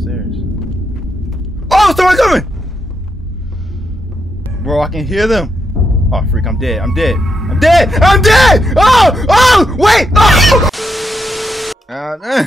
upstairs. Oh, someone coming! Bro, I can hear them. Oh, freak, I'm dead. I'm dead. I'm dead. I'm dead. Oh, oh, wait. Oh. God, uh.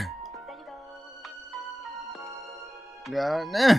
God, nah.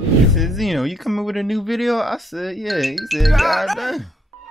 He says, you know, you coming with a new video? I said, yeah. He said, God, nah.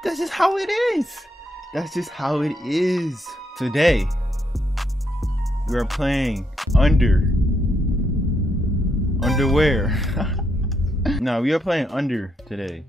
That's just how it is. That's just how it is. Today, we are playing Under. Underwear. no, we are playing Under today.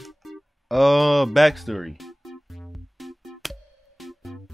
Uh, backstory.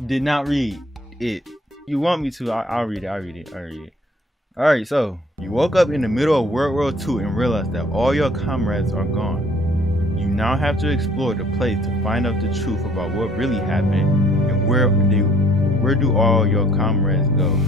Did not read it. You want me to? I, will read it. I'll read it. I'll read it. Alright, so you woke up in the middle of World War II and realized that all your comrades are gone. You now have to explore the place to find out the truth about what really happened and where do where do all your comrades go?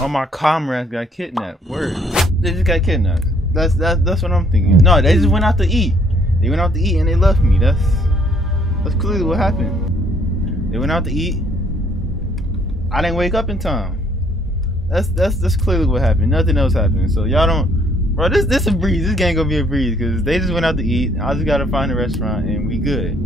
All my comrades got kidnapped. Word. They just got kidnapped. That's that's that's what I'm thinking. No, they just went out to eat. They went out to eat and they left me. That's that's clearly what happened. They went out to eat. I didn't wake up in time. That's that's that's clearly what happened. Nothing else happened. So y'all don't, bro. This this a breeze. This game gonna be a breeze because they just went out to eat. I just gotta find a restaurant and we good.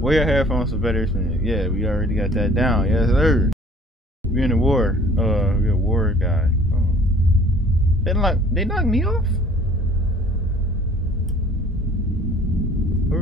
Wear your headphones for better experience. Yeah, we already got that down. Yes, sir. We in a war. Uh, we a war guy. Oh. They like they knocked me off.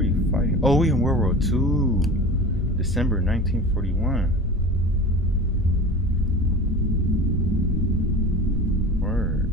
You fighting? Oh, we in World War II. December 1941. Word.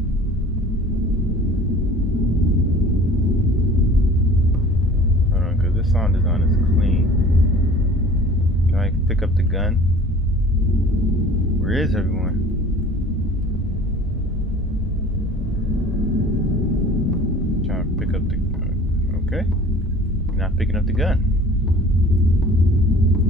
Hold on, because this sound design is clean. Can I pick up the gun? Where is everyone? Trying to pick up the... Okay. Not picking up the gun.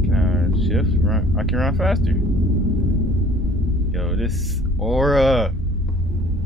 Can I shift? Run? I can run faster. Yo, this aura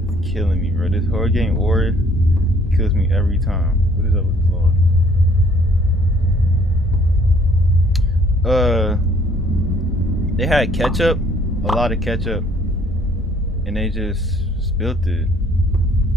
is killing me, bro. This horror game aura kills me every time. What is up with this log? Uh, they had ketchup, a lot of ketchup, and they just spilled it,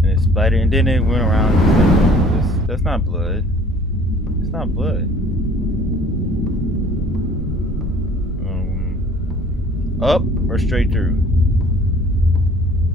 and it splattered, and then they went around. That's not blood not blood. Um, up or straight through?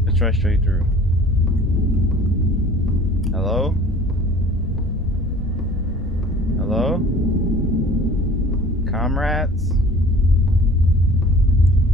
Let's try straight through. Hello? Hello? Comrades?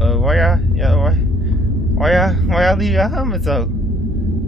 Uh, why y'all, yeah, why, why y'all, why y'all leave your helmets out?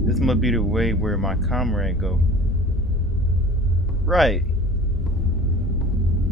This must be the way where my comrade go. Right.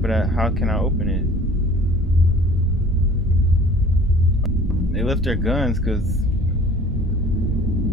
But uh, how can I open it? They left their guns because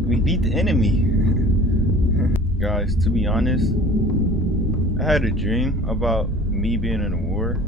we beat the enemy. Guys, to be honest, I had a dream about me being in a war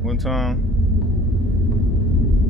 one time.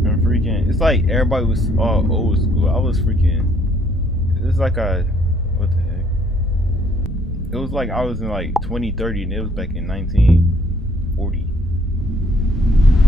And freaking, it's like everybody was all old school. I was freaking, it's like a, what the heck? It was like I was in like 2030 and it was back in 19. 40.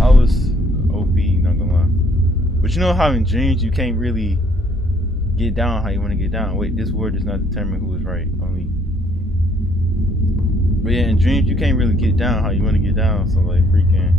I was OP, not gonna lie. But you know how in dreams you can't really get down how you want to get down. Wait, this word does not determine who is right. Only. But yeah, in dreams you can't really get down how you want to get down. So like freaking,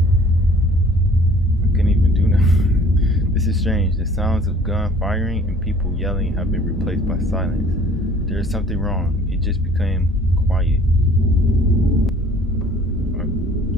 I couldn't even do nothing. this is strange. The sounds of gun firing and people yelling have been replaced by silence. There is something wrong. It just became quiet.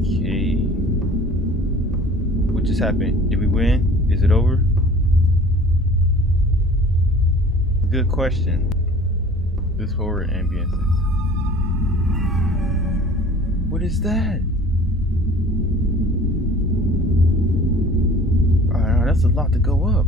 Okay. What just happened? Did we win? Is it over? Good question. This horror ambience. What is that? Oh, that's a lot to go up.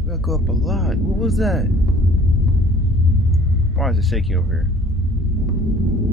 We gotta go up a lot. What was that? Why is it shaky over here?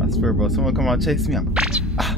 I swear, bro. Someone come out chase me. I'm, ah,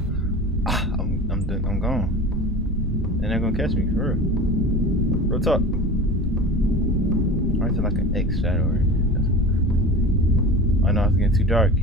ah, I'm, I'm, I'm gone. They're not gonna catch me for real. Real talk. Is it like an X shadow? I know it's getting too dark.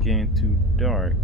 Getting too dark.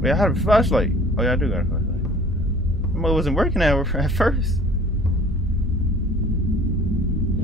Wait, I had a flashlight. Oh yeah, I do got a flashlight. I wasn't working at, at first.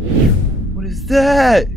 What is that?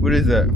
What is that?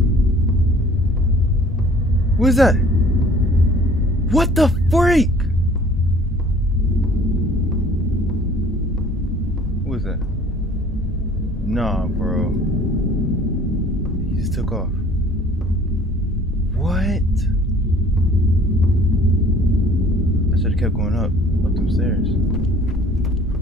What is that? What the freak? What was that? Nah, bro. He just took off. What? I should have kept going up, up them stairs.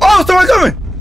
Oh, someone coming!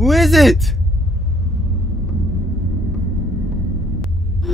Who is it?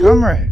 Comrade.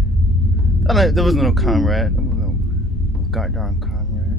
There was no comrade. There was no goddamn comrade.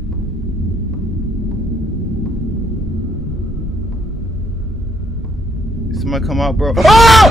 Somebody come out, bro. Ah!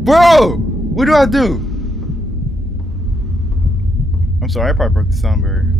Bro! What do I do? I'm sorry, I probably broke the sound barrier.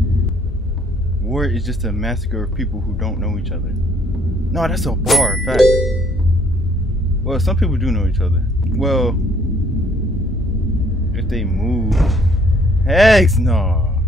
War is just a massacre of people who don't know each other. No, that's a bar, facts. Well, some people do know each other. Well, if they move. Hex no.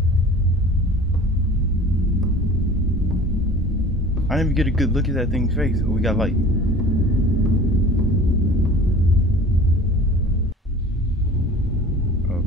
I didn't even get a good look at that thing's face. We got light.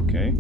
Okay.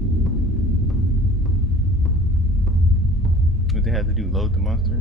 What they had to do? Load the monster?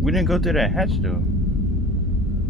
We didn't go through that hatch though.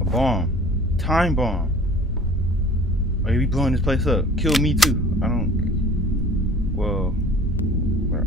A bomb. Time bomb. Are you blowing this place up? Kill me too. I don't. Well,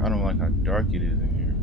I don't like how dark it is in here.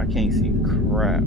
I can't see crap.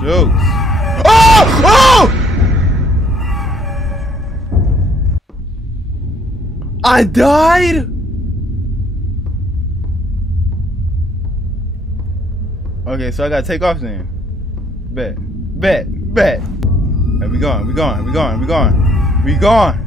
Shoot. Oh! Oh! I died? Okay, so I gotta take off then. Bet. Bet. Bet. Hey, we going, we going, we going, we going. We going.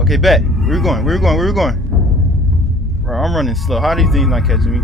Okay, bet. Where we going? Where we going? Where we going? Bro, I'm running slow. How these things not catching me?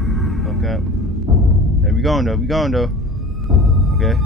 Okay. Hey, we going though. We going though. Okay.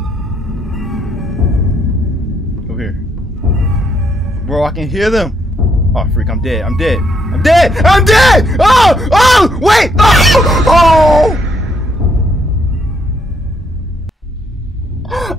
Over here. Bro, I can hear them. Oh, freak, I'm dead. I'm dead. I'm dead. I'm dead. Oh, oh, wait. Oh, oh.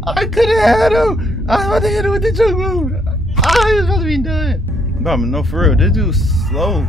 I could have had him. I was about to hit him with the jug move. I was supposed to be done. No, no, for real. This dude's slow.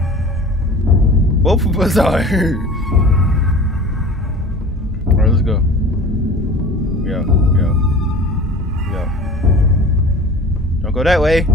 Both of us are. All right, let's go. Yo, yo, yo. Don't go that way.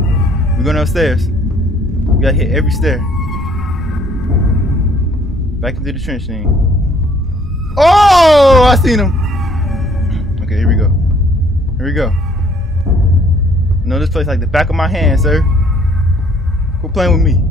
We're going upstairs. We gotta hit every stair. Back into the trench thing. Oh, I seen him. Okay, here we go. Here we go. know this place like the back of my hand, sir. Quit playing with me.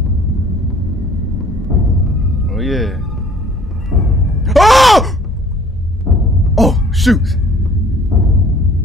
Oh yeah. Oh! Oh, shoot. Is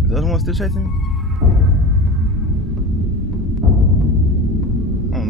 the other one still chasing me?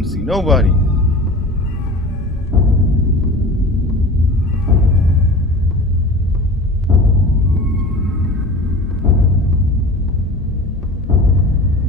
Don't see nobody.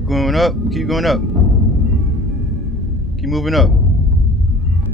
Going up, keep going up. Keep moving up.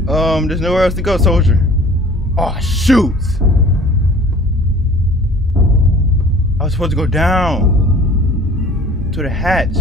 Um, there's nowhere else to go, soldier. Oh, shoot! I was supposed to go down to the hatch.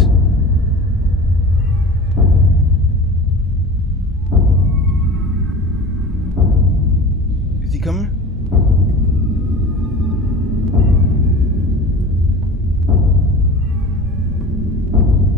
Coming?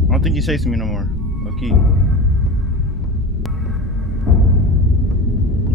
I don't think he's chasing me no more. Okay.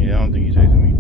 Yeah, I don't think he's chasing me.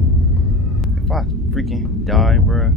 If I freaking die, bruh.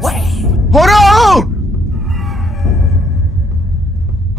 Wait! Hold on!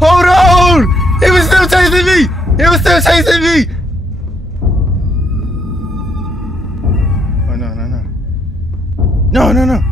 Hold on! He was still chasing me! He was still chasing me! No, no, no.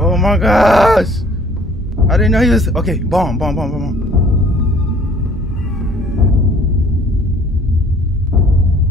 Oh my gosh. I didn't know he was. Okay, bomb, bomb, bomb, bomb, bomb.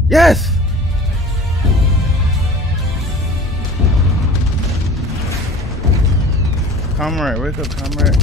Yes. Comrade, wake up, comrade.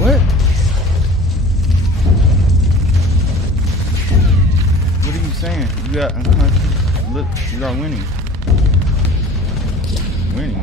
What? What are you saying? You got unconscious. Look, you are winning. Winning.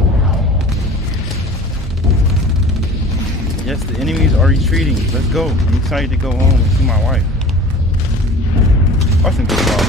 Yes, the enemies are retreating. Let's go. I'm excited to go home and see my wife. Awesome good ball.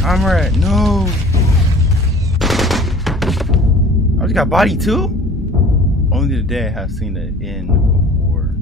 Comrade, no. I just got body too? Only today I have seen the end of war.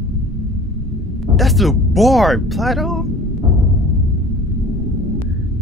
That's the bar, Plato.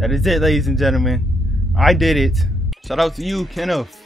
That is it, ladies and gentlemen. I did it. Shout out to you, Kenneth,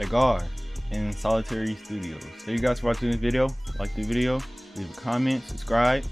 Agar, in Solitary Studios. Thank you guys for watching this video. Like the video, leave a comment, subscribe.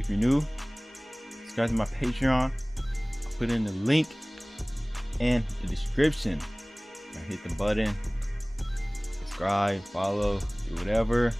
If you're new, subscribe to my Patreon. I'll put in the link in the description. hit the button, subscribe, follow, do whatever.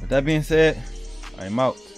With that being said, I am out.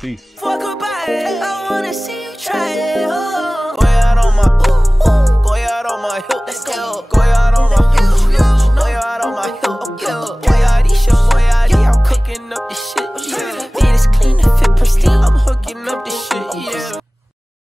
Peace. Fuck about it. I wanna see you try it. Oh.